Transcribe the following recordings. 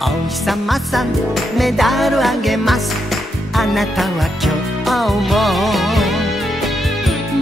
お日様さんメダルあげます。あなたは今日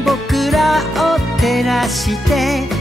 も僕らを照らして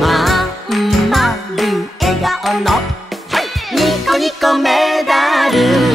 まんまる笑顔のニコニコメダル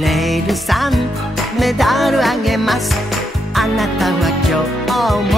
レールさんメダルあげます。あなたは今日も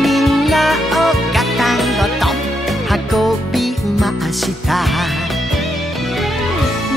みんなをガタンゴと運びました。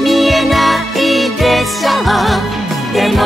見えないでしょう。でも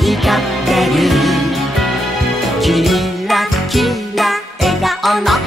光ってる。キラキラ笑顔のは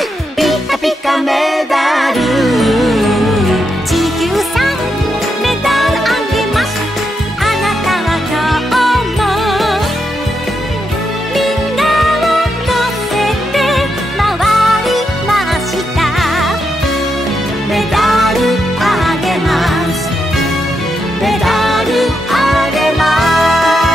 い。ピカピカメダル。